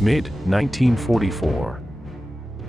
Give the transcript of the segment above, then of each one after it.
Mid-1944.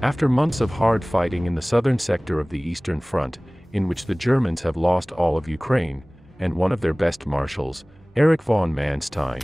After months of hard fighting in the southern sector of the Eastern Front, in which the Germans have lost all of Ukraine, and one of their best marshals, Erich von Manstein,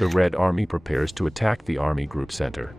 the Red Army prepares to attack the Army Group Center.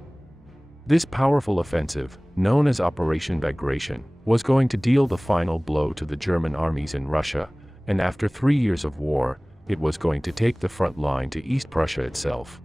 This powerful offensive, known as Operation Bagration, was going to deal the final blow to the German armies in Russia, and after three years of war, it was going to take the front line to East Prussia itself.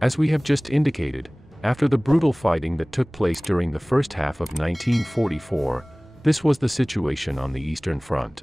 As we have just indicated, after the brutal fighting that took place during the first half of 1944, this was the situation on the Eastern Front.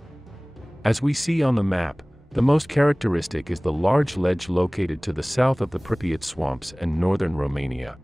As we see on the map, the most characteristic is the large ledge located to the south of the Pripyat swamps and northern Romania.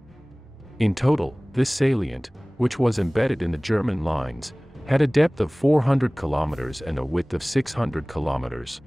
In total, this salient, which was embedded in the German lines, had a depth of 400 kilometers and a width of 600 kilometers.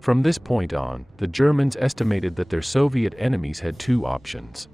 From this point on, the Germans estimated that their Soviet enemies had two options.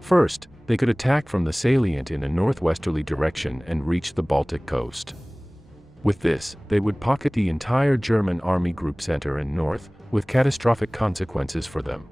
First, they could attack from the salient in a northwesterly direction and reach the Baltic coast. With this, they would pocket the entire German army group center and north, with catastrophic consequences for them.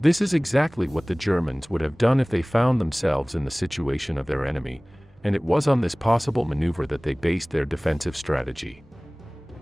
This is exactly what the Germans would have done if they found themselves in the situation of their enemy, and it was on this possible maneuver that they based their defensive strategy.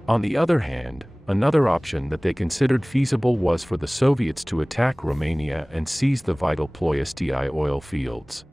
On the other hand, another option that they considered feasible was for the Soviets to attack Romania and seize the vital Ploiesti oil fields.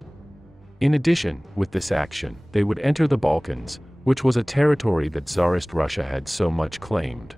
In addition, with this action, they would enter the Balkans, which was a territory that Tsarist Russia had so much claimed.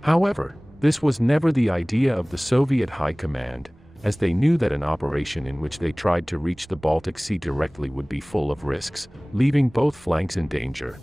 However, this was never the idea of the Soviet High Command, as they knew that an operation in which they tried to reach the Baltic Sea directly would be full of risks, leaving both flanks in danger.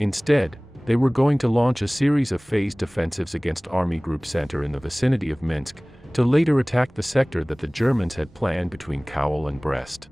Instead, they were going to launch a series of phased offensives against Army Group Center in the vicinity of Minsk, to later attack the sector that the Germans had planned between Kovel and Brest.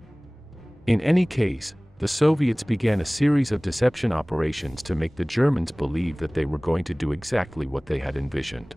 In any case, the Soviets began a series of deception operations to make the Germans believe that they were going to do exactly what they had envisioned.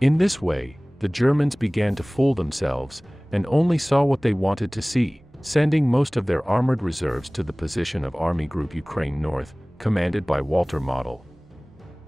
In this way, the Germans began to fool themselves, and only saw what they wanted to see, sending most of their armored reserves to the position of Army Group Ukraine North, commanded by Walter Model.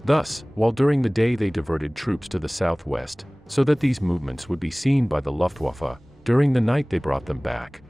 Thus, while during the day they diverted troops to the southwest, so that these movements would be seen by the Luftwaffe, during the night they brought them back.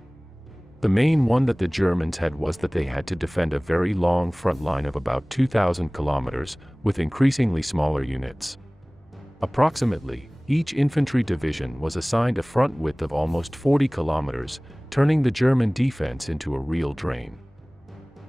The main one that the Germans had was that they had to defend a very long front line of about 2,000 kilometers, with increasingly smaller units. Approximately, each infantry division was assigned a front width of almost 40 kilometers, turning the German defense into a real drain.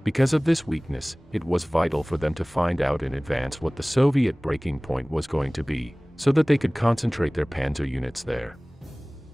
Because of this weakness, it was vital for them to find out in advance what the Soviet breaking point was going to be, so that they could concentrate their panzer units there.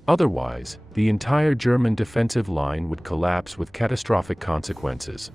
Otherwise, the entire German defensive line would collapse with catastrophic consequences.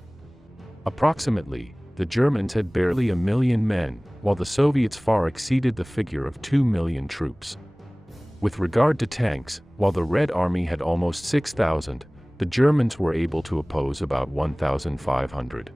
Approximately, the Germans had barely a million men, while the Soviets far exceeded the figure of 2 million troops. With regard to tanks, while the Red Army had almost 6,000, the Germans were able to oppose about 1,500.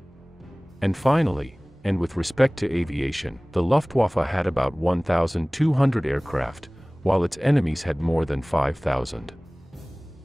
And finally, and with respect to aviation, the Luftwaffe had about 1,200 aircraft, while its enemies had more than 5,000.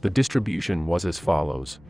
The distribution was as follows.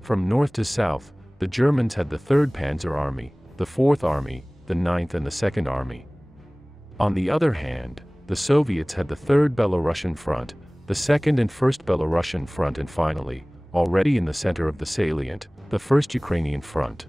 From north to south, the Germans had the 3rd Panzer Army, the 4th Army, the 9th and the 2nd Army. On the other hand, the Soviets had the 3rd Belarusian Front, the 2nd and 1st Belarusian Front and finally, already in the center of the salient, the 1st Ukrainian Front.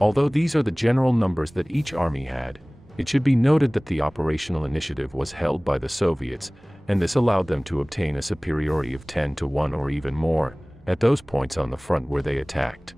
Although these are the general numbers that each army had, it should be noted that the operational initiative was held by the Soviets, and this allowed them to obtain a superiority of 10 to 1 or even more, at those points on the front where they attacked.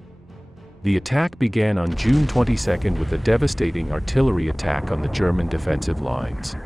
The attack began on June 22 with a devastating artillery attack on the German defensive lines.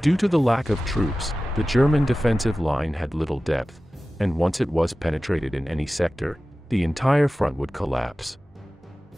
Due to the lack of troops, the German defensive line had little depth, and once it was penetrated in any sector, the entire front would collapse.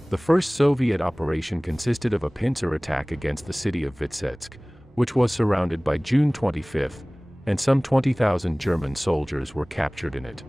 The first Soviet operation consisted of a pincer attack against the city of Vitebsk, which was surrounded by June 25, and some 20,000 German soldiers were captured in it.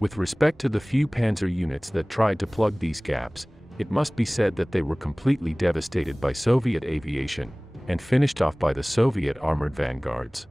With respect to the few panzer units that tried to plug these gaps, it must be said that they were completely devastated by Soviet aviation, and finished off by the Soviet armored vanguards.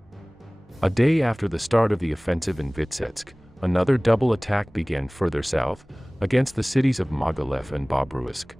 A day after the start of the offensive in Vitebsk, another double attack began further south, against the cities of Mogilev and Bobruisk.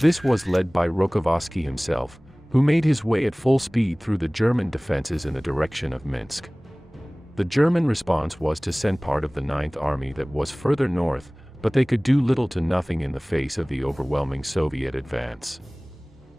This was led by Rokossovsky himself, who made his way at full speed through the German defenses in the direction of Minsk. The German response was to send part of the Ninth Army that was further north, but they could do little to nothing in the face of the overwhelming Soviet advance.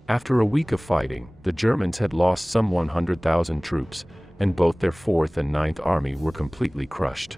After a week of fighting, the Germans had lost some 100,000 troops, and both their 4th and 9th Army were completely crushed.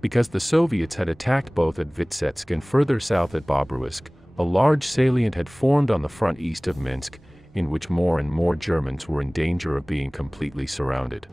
Because the Soviets had attacked both at Vitebsk and further south at Bobruisk, a large salient had formed on the front east of Minsk, in which more and more Germans were in danger of being completely surrounded.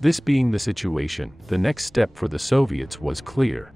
This being the situation, the next step for the Soviets was clear.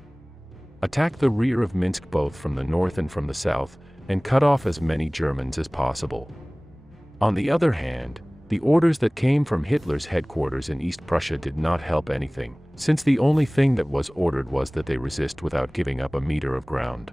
Attack the rear of Minsk both from the north and from the south, and cut off as many Germans as possible. On the other hand, the orders that came from Hitler's headquarters in East Prussia did not help anything, since the only thing that was ordered was that they resist without giving up a meter of ground.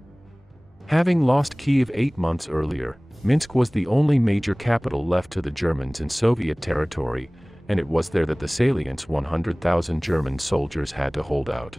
Having lost Kiev eight months earlier, Minsk was the only major capital left to the Germans in Soviet territory, and it was there that the salient's 100,000 German soldiers had to hold out.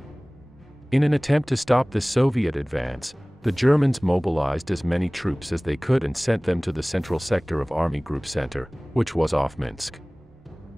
In an attempt to stop the Soviet advance, the Germans mobilized as many troops as they could and sent them to the central sector of Army Group Center, which was off Minsk.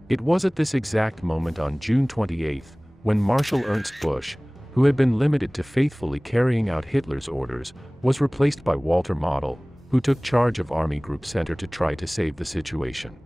It was at this exact moment on June 28, when Marshal Ernst Busch, who had been limited to faithfully carrying out Hitler's orders, was replaced by Walter Model, who took charge of Army Group Center to try to save the situation.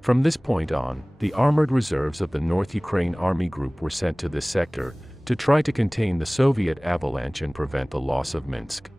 From this point on, the armored reserves of the North Ukraine Army Group were sent to this sector, to try to contain the Soviet avalanche and prevent the loss of Minsk.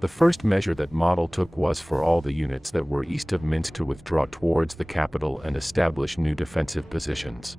The first measure that Model took was for all the units that were east of Minsk to withdraw towards the capital and establish new defensive positions.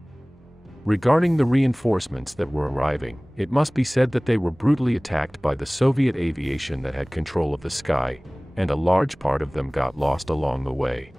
Regarding the reinforcements that were arriving, it must be said that they were brutally attacked by the Soviet aviation that had control of the sky, and a large part of them got lost along the way.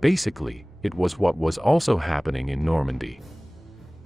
Basically, it was what was also happening in Normandy.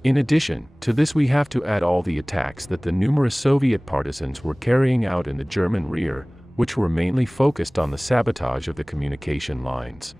In addition to this we have to add all the attacks that the numerous Soviet partisans were carrying out in the German rear, which were mainly focused on the sabotage of the communication lines.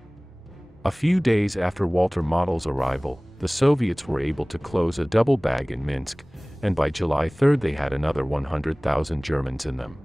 A few days after Walter Model's arrival, the Soviets were able to close a double bag in Minsk, and by July 3 they had another 100,000 Germans in them.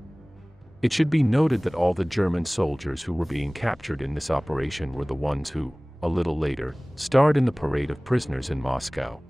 It should be noted that all the German soldiers who were being captured in this operation were the ones who, a little later, starred in the parade of prisoners in Moscow.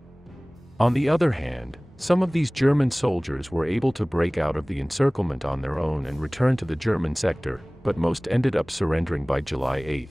On the other hand, some of these German soldiers were able to break out of the encirclement on their own and return to the German sector, but most ended up surrendering by July 8.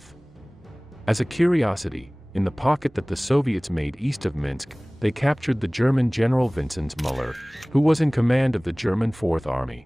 As a curiosity, in the pocket that the Soviets made east of Minsk, they captured the German General Vinzenz Müller, who was in command of the German Fourth Army.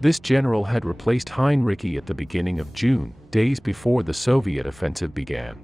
This general had replaced Heinrici at the beginning of June, days before the Soviet offensive began.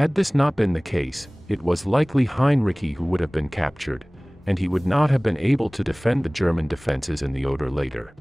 Had this not been the case, it was likely Heinrici who would have been captured, and he would not have been able to defend the German defenses in the Oder later.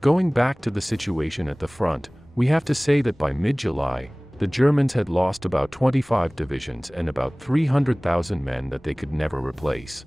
Going back to the situation at the front, we have to say that by mid-July, the Germans had lost about 25 divisions and about 300,000 men that they could never replace.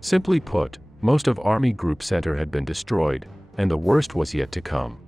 Simply put, most of Army Group Center had been destroyed, and the worst was yet to come.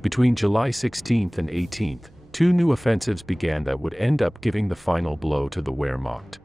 Between July 16 and 18, two new offensives began that would end up giving the final blow to the Wehrmacht.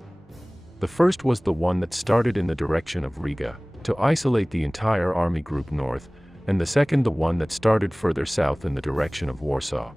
The first was the one that started in the direction of Riga, to isolate the entire Army Group North, and the second the one that started further south in the direction of Warsaw.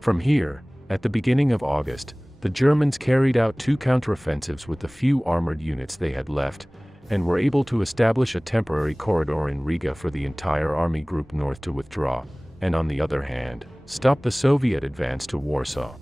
From here, at the beginning of August, the Germans carried out two counteroffensives with the few armored units they had left, and were able to establish a temporary corridor in Riga for the entire Army Group North to withdraw, and on the other hand, stop the Soviet advance to Warsaw.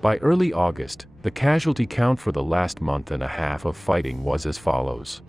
By early August, the casualty count for the last month and a half of fighting was as follows.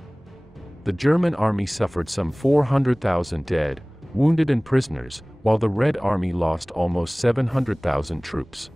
The German army suffered some 400,000 dead, wounded and prisoners, while the Red Army lost almost 700,000 troops.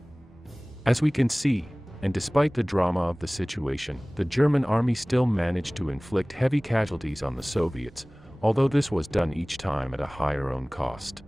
As we can see, and despite the drama of the situation, the German army still managed to inflict heavy casualties on the Soviets, although this was done each time at a higher own cost.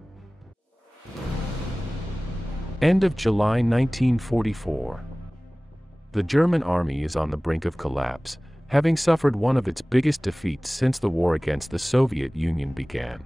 End of July 1944 The German army is on the brink of collapse, having suffered one of its biggest defeats since the war against the Soviet Union began.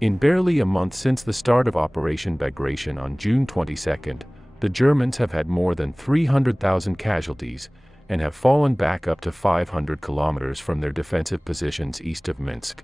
In barely a month since the start of Operation Bagration on June 22, the Germans have had more than 300,000 casualties and have fallen back up to 500 kilometers from their defensive positions east of Minsk.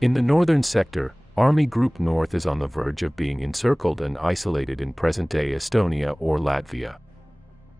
In the northern sector, Army Group North is on the verge of being encircled and isolated in present-day Estonia or Latvia.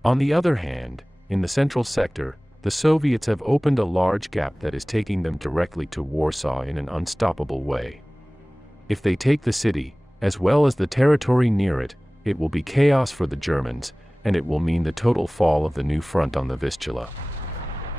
On the other hand, in the central sector, the Soviets have opened a large gap that is taking them directly to Warsaw in an unstoppable way. If they take the city, as well as the territory near it, it will be chaos for the Germans, and it will mean the total fall of the new front on the Vistula.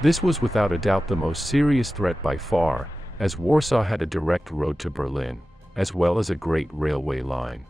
This was without a doubt the most serious threat by far, as Warsaw had a direct road to Berlin, as well as a great railway line.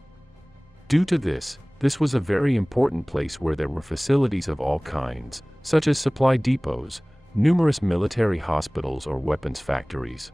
Due to this, this was a very important place where there were facilities of all kinds, such as supply depots, numerous military hospitals or weapons factories.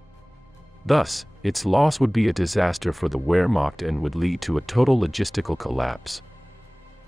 Thus, its loss would be a disaster for the Wehrmacht and would lead to a total logistical collapse.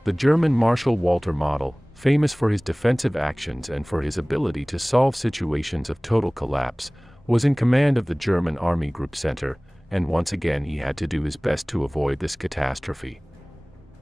The German Marshal Walter Model, famous for his defensive actions and for his ability to solve situations of total collapse, was in command of the German Army Group Center, and once again he had to do his best to avoid this catastrophe.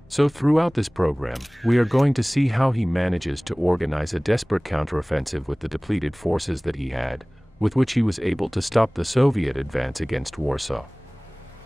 So throughout this program, we are going to see how he manages to organize a desperate counteroffensive with the depleted forces that he had, with which he was able to stop the Soviet advance against Warsaw.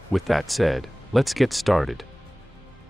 With that said, let's get started.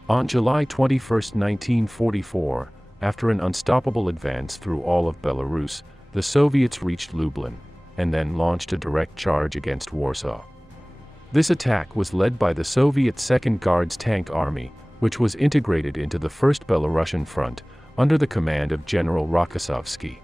On July 21, 1944, after an unstoppable advance through all of Belarus, the Soviets reached Lublin, and then launched a direct charge against Warsaw. This attack was led by the Soviet Second Guards Tank Army, which was integrated into the First Belarusian Front, under the command of General Rokossovsky.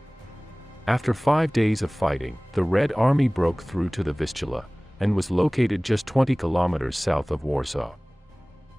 After five days of fighting, the Red Army broke through to the Vistula, and was located just 20 kilometers south of Warsaw.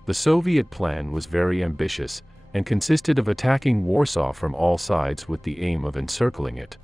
The Soviet plan was very ambitious, and consisted of attacking Warsaw from all sides with the aim of encircling it.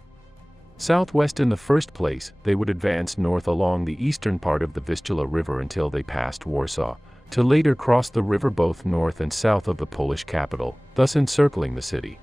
Southwest in the first place, they would advance north along the eastern part of the Vistula River until they passed Warsaw, to later cross the river both north and south of the Polish capital, thus encircling the city.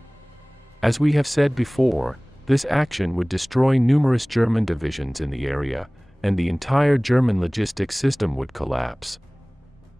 As we have said before, this action would destroy numerous German divisions in the area, and the entire German logistics system would collapse.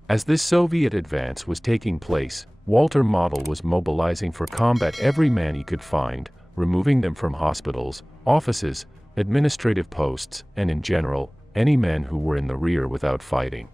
As this Soviet advance was taking place, Walter Model was mobilizing for combat every man he could find, removing them from hospitals, offices, administrative posts, and in general, any men who were in the rear without fighting.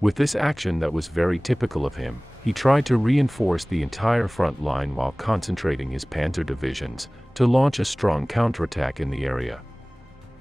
With this action that was very typical of him, he tried to reinforce the entire front line while concentrating his panzer divisions to launch a strong counterattack in the area.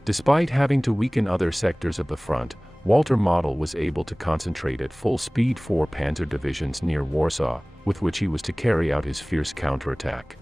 Despite having to weaken other sectors of the front, Walter Model was able to concentrate at full speed four panzer divisions near Warsaw, with which he was to carry out his fierce counterattack.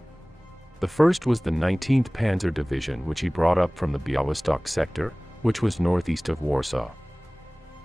The first was the 19th Panzer Division which he brought up from the Białystok sector, which was northeast of Warsaw.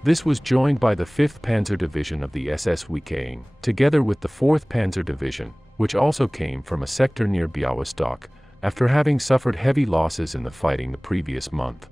This was joined by the 5th Panzer Division of the SS Wiking, together with the 4th Panzer Division, which also came from a sector near Białystok, after having suffered heavy losses in the fighting the previous month.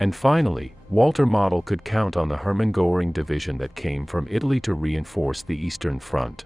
And finally, Walter Model could count on the Hermann Göring Division that came from Italy to reinforce the Eastern Front.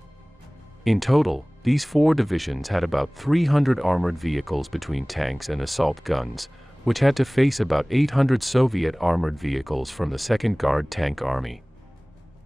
In total, these four divisions had about 300 armored vehicles between tanks and assault guns, which had to face about 800 Soviet armored vehicles from the Second Guard Tank Army.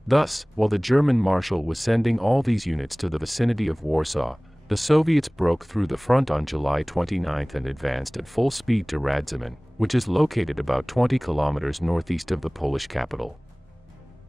Thus, while the German Marshal was sending all these units to the vicinity of Warsaw, the Soviets broke through the front on July 29 and advanced at full speed to Radzymin, which is located about 20 kilometers northeast of the Polish capital.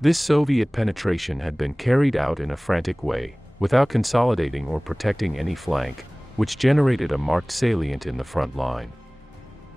This Soviet penetration had been carried out in a frantic way, without consolidating or protecting any flank, which generated a marked salient in the front line.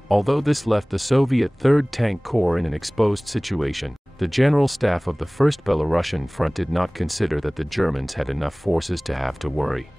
Although this left the Soviet 3rd Tank Corps in an exposed situation, the General Staff of the 1st Belarusian Front did not consider that the Germans had enough forces to have to worry.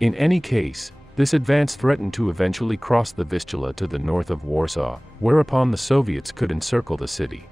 In any case, this advance threatened to eventually cross the Vistula to the north of Warsaw, whereupon the Soviets could encircle the city.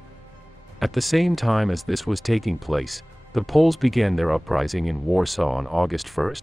At the same time as this was taking place, the Poles began their uprising in Warsaw on August 1,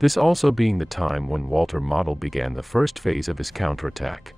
this also being the time when Walter Model began the first phase of his counterattack.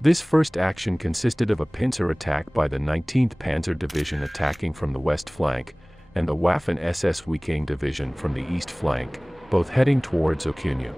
This first action consisted of a pincer attack by the 19th Panzer Division attacking from the west flank, and the Waffen SS Wiking Division from the east flank, both heading towards Okunie.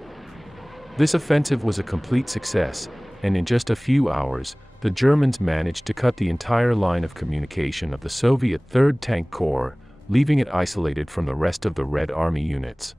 This offensive was a complete success, and in just a few hours, the Germans managed to cut the entire line of communication of the Soviet 3rd Tank Corps leaving it isolated from the rest of the Red Army units.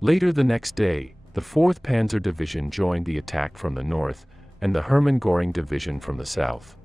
Later the next day, the 4th Panzer Division joined the attack from the north, and the Hermann Göring Division from the south.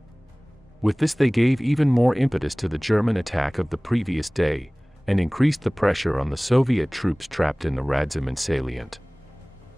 With this they gave even more impetus to the German attack of the previous day, and increased the pressure on the Soviet troops trapped in the Radzymin salient.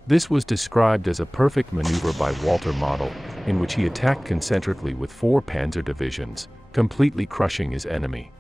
This was described as a perfect maneuver by Walter Model, in which he attacked concentrically with four panzer divisions, completely crushing his enemy.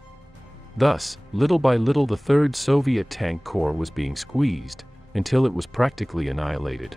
Thus, little by little the 3rd Soviet Tank Corps was being squeezed, until it was practically annihilated.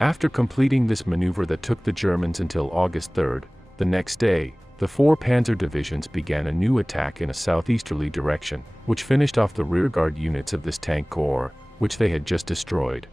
After completing this maneuver that took the Germans until August 3rd, the next day, the four panzer divisions began a new attack in a southeasterly direction, which finished off the rearguard units of this tank corps, which they had just destroyed.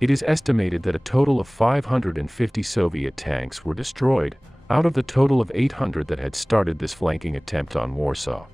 It is estimated that a total of 550 Soviet tanks were destroyed, out of the total of 800 that had started this flanking attempt on Warsaw.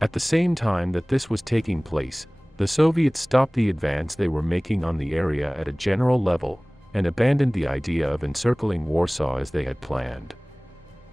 At the same time that this was taking place, the Soviets stopped the advance they were making on the area at a general level, and abandoned the idea of encircling Warsaw as they had planned.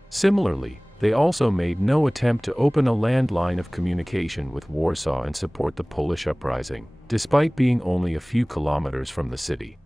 Similarly, they also made no attempt to open a land line of communication with Warsaw and support the Polish uprising, despite being only a few kilometers from the city.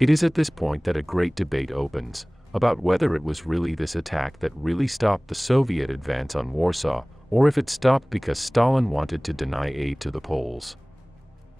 It is at this point that a great debate opens, about whether it was really this attack that really stopped the Soviet advance on Warsaw, or if it stopped because Stalin wanted to deny aid to the Poles.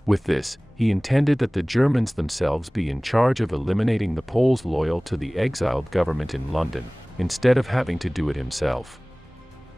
With this, he intended that the Germans themselves be in charge of eliminating the Poles loyal to the exiled government in London, instead of having to do it himself.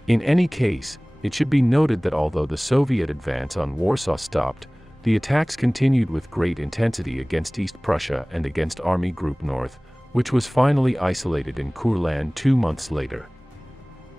In any case, it should be noted that although the Soviet advance on Warsaw stopped, the attacks continued with great intensity against East Prussia and against Army Group North, which was finally isolated in Courland two months later.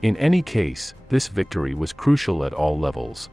In any case, this victory was crucial at all levels.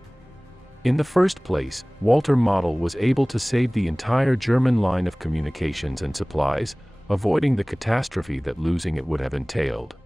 In the first place, Walter Model was able to save the entire German line of communications and supplies, avoiding the catastrophe that losing it would have entailed.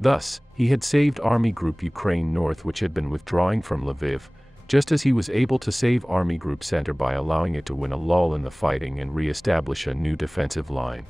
Thus, he had saved Army Group Ukraine North which had been withdrawing from Lviv, just as he was able to save Army Group Center by allowing it to win a lull in the fighting and re-establish a new defensive line.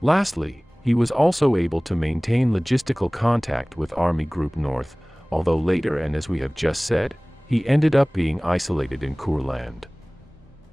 Lastly, he was also able to maintain logistical contact with Army Group North, although later and as we have just said, he ended up being isolated in Courland.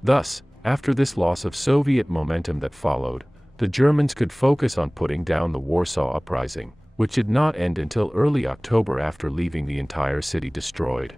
Thus, after this loss of Soviet momentum that followed, the Germans could focus on putting down the Warsaw Uprising, which did not end until early October after leaving the entire city destroyed.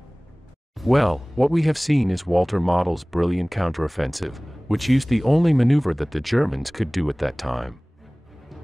Well, what we have seen is Walter Model's brilliant counteroffensive, which used the only maneuver that the Germans could do at that time.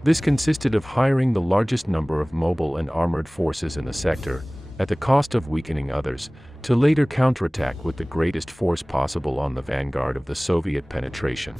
This consisted of hiring the largest number of mobile and armored forces in the sector, at the cost of weakening others, to later counterattack with the greatest force possible on the vanguard of the Soviet penetration.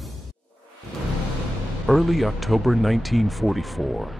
Early October 1944.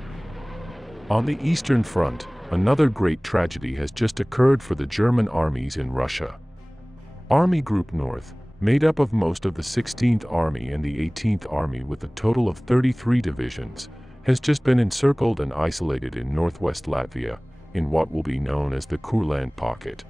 On the Eastern Front, another great tragedy has just occurred for the German armies in Russia. Army Group North, made up of most of the 16th Army and the 18th Army with a total of 33 divisions, has just been encircled and isolated in northwest Latvia, in what will be known as the Courland Pocket.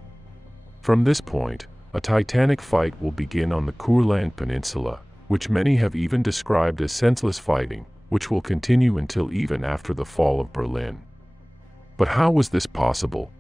From this point, a titanic fight will begin on the Courland Peninsula, which many have even described as senseless fighting, which will continue until even after the fall of Berlin. But how was this possible?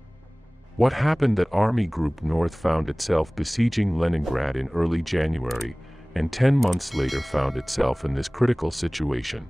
What happened that Army Group North found itself besieging Leningrad in early January, and 10 months later found itself in this critical situation?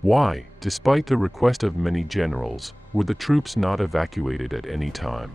Why, despite the request of many generals, were the troops not evacuated at any time?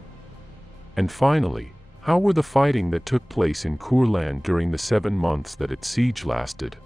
And finally, how were the fighting that took place in Courland during the seven months that its siege lasted?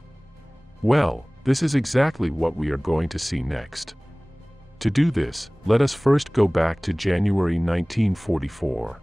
Well, this is exactly what we are going to see next. To do this, let us first go back to January 1944.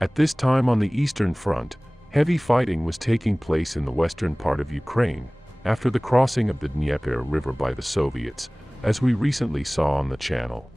At this time on the Eastern Front, heavy fighting was taking place in the western part of Ukraine, after the crossing of the Dnieper River by the Soviets, as we recently saw on the channel.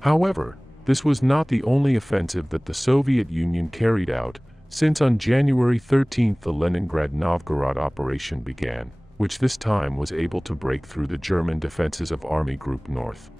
However, this was not the only offensive that the Soviet Union carried out, since on January 13 the Leningrad-Novgorod operation began, which this time was able to break through the German defenses of Army Group North.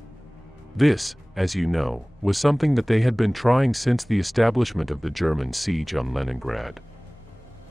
This, as you know, was something that they had been trying since the establishment of the German siege on Leningrad.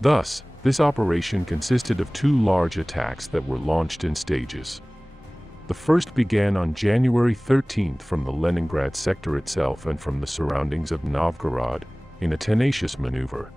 Thus, this operation consisted of two large attacks that were launched in stages. The first began on January 13 from the Leningrad sector itself and from the surroundings of Novgorod, in a tenacious maneuver.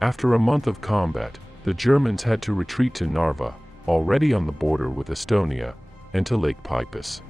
After a month of combat, the Germans had to retreat to Narva, already on the border with Estonia, and to Lake Peipus.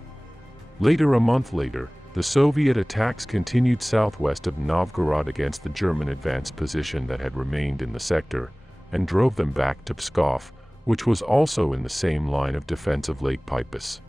Later a month later, the Soviet attacks continued southwest of Novgorod against the German advanced position that had remained in the sector, and drove them back to Pskov, which was also in the same line of defense of Lake Peipus.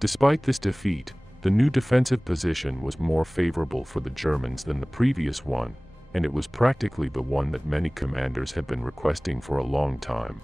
Despite this defeat, the new defensive position was more favorable for the Germans than the previous one, and it was practically the one that many commanders had been requesting for a long time.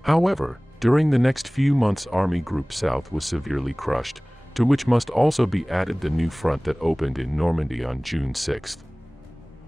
However, during the next few months Army Group South was severely crushed, to which must also be added the new front that opened in Normandy on June 6.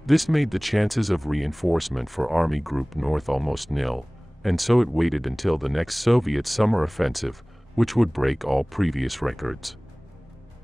This made the chances of reinforcement for Army Group North almost nil, and so it waited until the next Soviet summer offensive, which would break all previous records.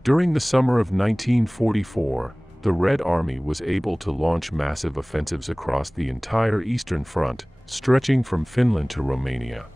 During the summer of 1944, the Red Army was able to launch massive offensives across the entire Eastern Front, stretching from Finland to Romania.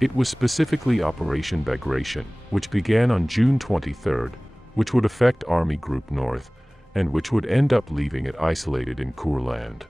It was specifically Operation Bagration, which began on June 23, which would affect Army Group North, and which would end up leaving it isolated in Courland.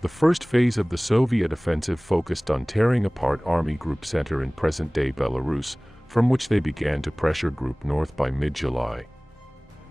The first phase of the Soviet offensive focused on tearing apart Army Group Center in present-day Belarus, from which they began to pressure Group North by mid-July.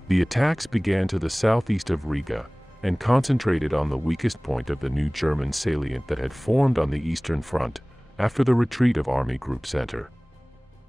The attacks began to the southeast of Riga, and concentrated on the weakest point of the new German salient that had formed on the Eastern Front, after the retreat of Army Group Center.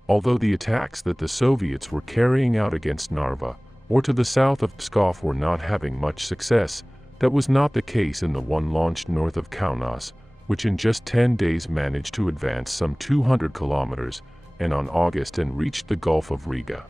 Although the attacks that the Soviets were carrying out against Narva, or to the south of Pskov were not having much success, that was not the case in the one launched north of Kaunas, which in just 10 days managed to advance some 200 kilometers, and on August and reached the Gulf of Riga.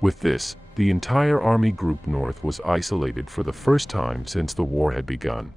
With this, the entire Army Group North was isolated for the first time since the war had begun.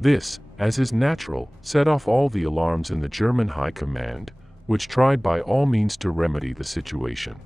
This, as is natural, set off all the alarms in the German High Command, which tried by all means to remedy the situation.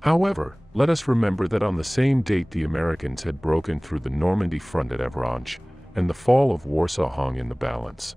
However, let us remember that on the same date the Americans had broken through the Normandy front at Avranches, and the fall of Warsaw hung in the balance.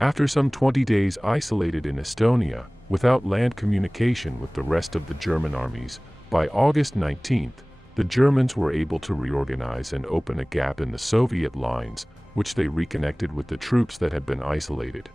After some 20 days isolated in Estonia, without land communication with the rest of the German armies, by August 19, the Germans were able to reorganize and open a gap in the Soviet lines, which they reconnected with the troops that had been isolated.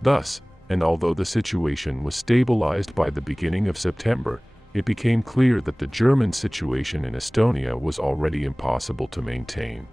Thus, and although the situation was stabilized by the beginning of September, it became clear that the German situation in Estonia was already impossible to maintain.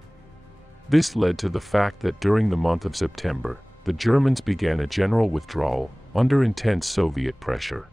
This led to the fact that during the month of September, the Germans began a general withdrawal under intense Soviet pressure.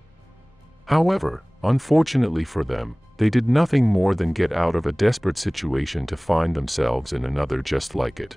However, Unfortunately for them, they did nothing more than get out of a desperate situation to find themselves in another just like it.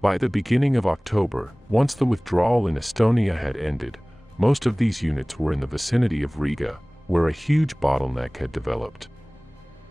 By the beginning of October, once the withdrawal in Estonia had ended, most of these units were in the vicinity of Riga, where a huge bottleneck had developed.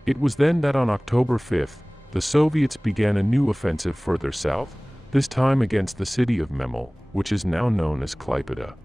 It was then that on October 5, the Soviets began a new offensive further south, this time against the city of Memel, which is now known as Klaipeda.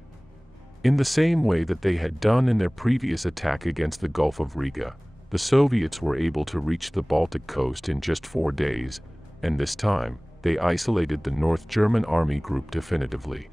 In the same way that they had done in their previous attack against the Gulf of Riga, the Soviets were able to reach the Baltic coast in just four days, and this time, they isolated the North German Army Group definitively.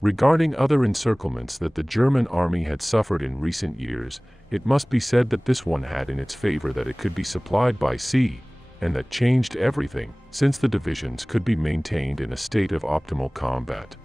Regarding other encirclements that the German army had suffered in recent years, it must be said that this one had in its favor that it could be supplied by sea, and that changed everything, since the divisions could be maintained in a state of optimal combat.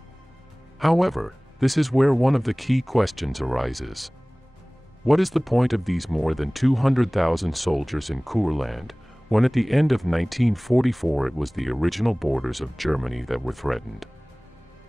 However, this is where one of the key questions arises. What is the point of these more than 200,000 soldiers in Courland, when at the end of 1944 it was the original borders of Germany that were threatened?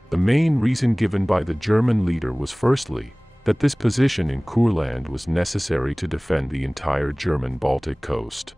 The main reason given by the German leader was firstly, that this position in Courland was necessary to defend the entire German Baltic coast.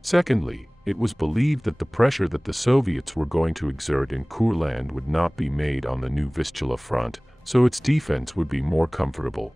Secondly, it was believed that the pressure that the Soviets were going to exert in Courland would not be made on the new Vistula front, so its defense would be more comfortable.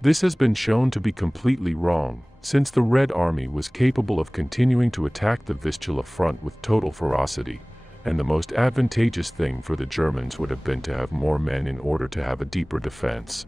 This has been shown to be completely wrong, since the Red Army was capable of continuing to attack the Vistula front with total ferocity, and the most advantageous thing for the Germans would have been to have more men in order to have a deeper defense.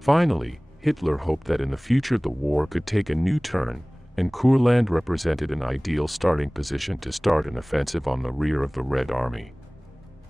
Finally, Hitler hoped that in the future the war could take a new turn, and Courland represented an ideal starting position to start an offensive on the rear of the Red Army.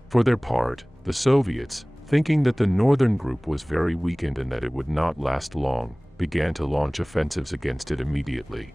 For their part, the Soviets, thinking that the Northern Group was very weakened and that it would not last long, began to launch offensives against it immediately.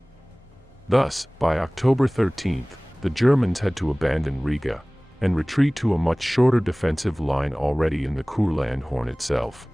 Thus, by October 13th, the Germans had to abandon Riga and retreat to a much shorter defensive line already in the Courland Horn itself.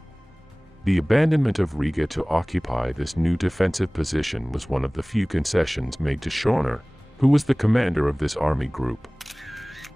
The abandonment of Riga to occupy this new defensive position was one of the few concessions made to Schörner, who was the commander of this army group.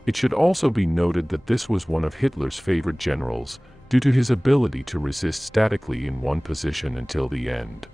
It should also be noted that this was one of Hitler's favorite generals, due to his ability to resist statically in one position until the end.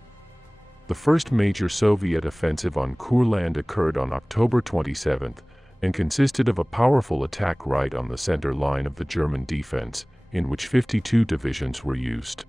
The first major Soviet offensive on Courland occurred on October 27 and consisted of a powerful attack right on the center line of the German defense, in which 52 divisions were used.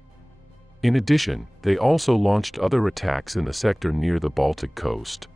In addition, they also launched other attacks in the sector near the Baltic coast.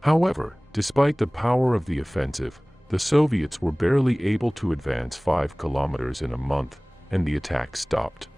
However, despite the power of the offensive, the Soviets were barely able to advance 5 kilometers in a month, and the attack stopped.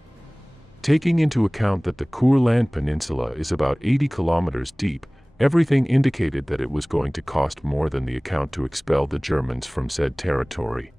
Taking into account that the Courland Peninsula is about 80 kilometers deep, everything indicated that it was going to cost more than the account to expel the Germans from said territory.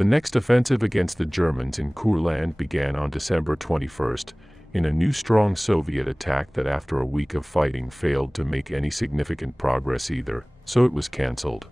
The next offensive against the Germans in Courland began on December 21st, in a new strong Soviet attack that after a week of fighting failed to make any significant progress either, so it was cancelled.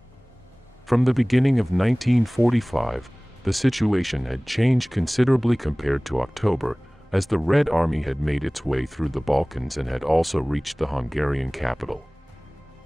From the beginning of 1945, the situation had changed considerably compared to October, as the Red Army had made its way through the Balkans and had also reached the Hungarian capital.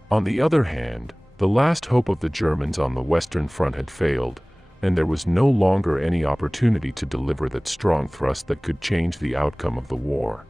On the other hand, the last hope of the Germans on the Western Front had failed, and there was no longer any opportunity to deliver that strong thrust that could change the outcome of the war.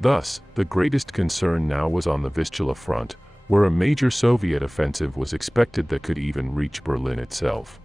Thus, the greatest concern now was on the Vistula front, where a major Soviet offensive was expected that could even reach Berlin itself.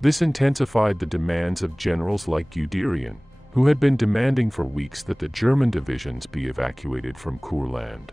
This intensified the demands of generals like Guderian, who had been demanding for weeks that the German divisions be evacuated from Courland.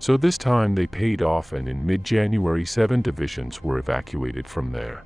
So this time they paid off and in mid-January seven divisions were evacuated from there.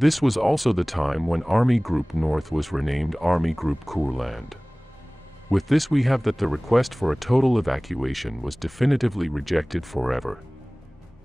This was also the time when Army Group North was renamed Army Group Courland. With this we have that the request for a total evacuation was definitively rejected forever.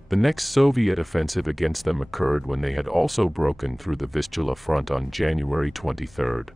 The next Soviet offensive against them occurred when they had also broken through the Vistula front on January 23rd.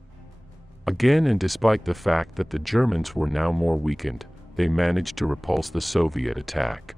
Again and despite the fact that the Germans were now more weakened, they managed to repulse the Soviet attack.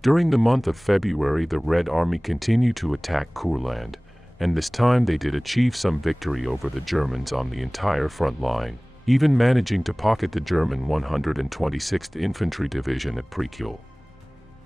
During the month of February the Red Army continued to attack Courland, and this time they did achieve some victory over the Germans on the entire front line, even managing to pocket the German 126th Infantry Division at Prekul.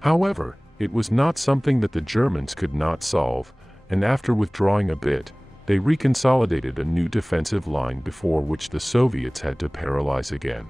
However, it was not something that the Germans could not solve, and after withdrawing a bit, they reconsolidated a new defensive line before which the Soviets had to paralyze again.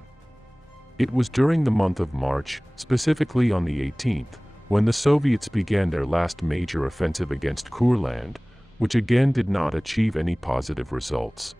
It was during the month of March, specifically on the 18th, when the Soviets began their last major offensive against Courland, which again did not achieve any positive results.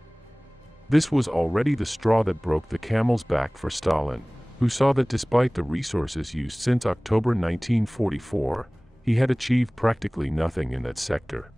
This was already the straw that broke the camel's back for Stalin, who saw that despite the resources used since October 1944, he had achieved practically nothing in that sector.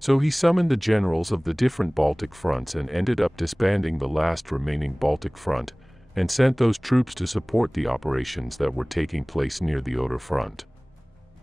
So he summoned the generals of the different Baltic fronts and ended up disbanding the last remaining Baltic front, and sent those troops to support the operations that were taking place near the Oder front.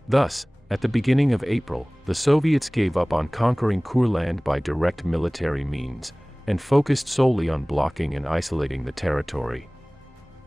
Thus, at the beginning of April, the Soviets gave up on conquering Courland by direct military means, and focused solely on blocking and isolating the territory.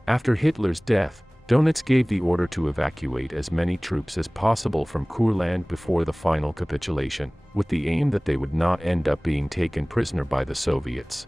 After Hitler's death, Dönitz gave the order to evacuate as many troops as possible from Courland before the final capitulation, with the aim that they would not end up being taken prisoner by the Soviets.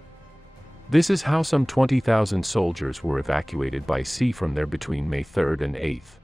This is how some 20,000 soldiers were evacuated by sea from there between May 3rd and 8th.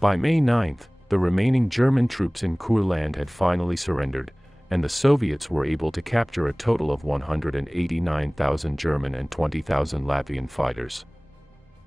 By May 9th, the remaining German troops in Courland had finally surrendered, and the Soviets were able to capture a total of 189,000 German and 20,000 Latvian fighters.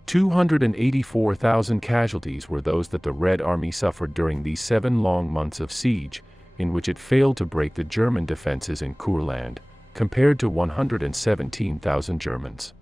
284,000 casualties were those that the Red Army suffered during these seven long months of siege, in which it failed to break the German defenses in Courland, compared to 117,000 Germans.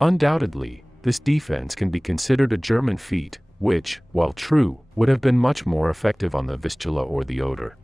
Undoubtedly, this defense can be considered a German feat, which, while true, would have been much more effective on the Vistula or the Oder.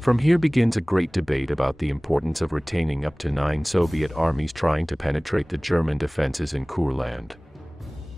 From here begins a great debate about the importance of retaining up to nine Soviet armies trying to penetrate the German defenses in Courland.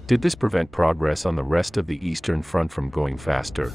Did this prevent progress on the rest of the Eastern Front from going faster?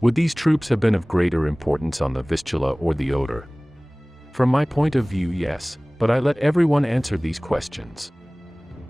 Would these troops have been of greater importance on the Vistula or the Oder? From my point of view yes, but I let everyone answer these questions.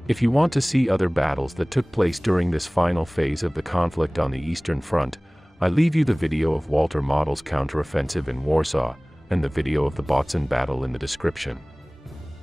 If you want to see other battles that took place during this final phase of the conflict on the Eastern Front, I leave you the video of Walter Model's counteroffensive in Warsaw, and the video of the Bautzen battle in the description.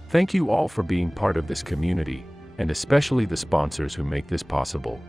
Thank you all for being part of this community, and especially the sponsors who make this possible.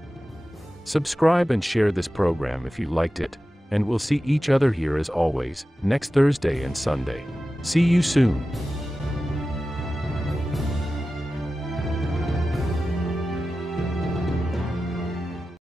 Subscribe and share this program if you liked it, and we'll see each other here as always, next Thursday and Sunday. See you soon.